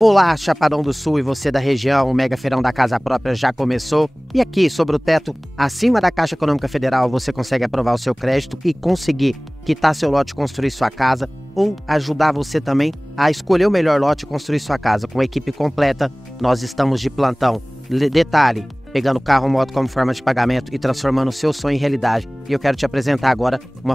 Olá, Chapadão do Sul e você da região, o Mega Feirão da Casa Própria já começou. E aqui, sobre o teto, acima da Caixa Econômica Federal, você consegue aprovar o seu crédito e conseguir quitar seu lote e construir sua casa, ou ajudar você também a escolher o melhor lote e construir sua casa. Com a equipe completa, nós estamos de plantão. Detalhe, pegando carro, moto como forma de pagamento e transformando o seu sonho em realidade. E eu quero te apresentar agora uma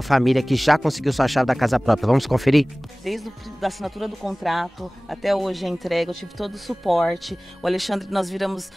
família que já conseguiu sua chave da casa própria. Vamos conferir? Desde a assinatura do contrato até hoje a entrega, eu tive todo o suporte. O Alexandre, nós viramos,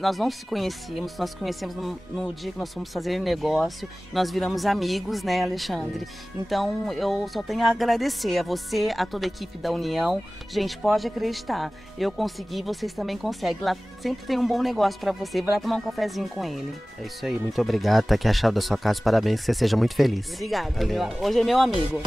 nós não se conhecíamos, nós conhecemos no, no dia que nós fomos fazer negócio, nós viramos amigos, né, Alexandre? Então eu só tenho a agradecer a você, a toda a equipe da União. Gente, pode acreditar, eu consegui, vocês também conseguem. Lá sempre tem um bom negócio para você. Vai lá tomar um cafezinho com ele. É isso aí, muito obrigado. Tá aqui a chave da sua casa, parabéns, que você seja muito feliz. Obrigada, hoje é meu amigo.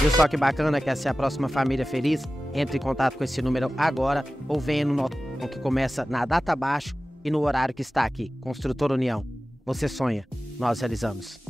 Viu só que bacana que essa é a próxima família feliz? Entre em contato com esse número agora ou venha no nosso que começa na data abaixo e no horário que está aqui. Construtor União. Você sonha, nós realizamos.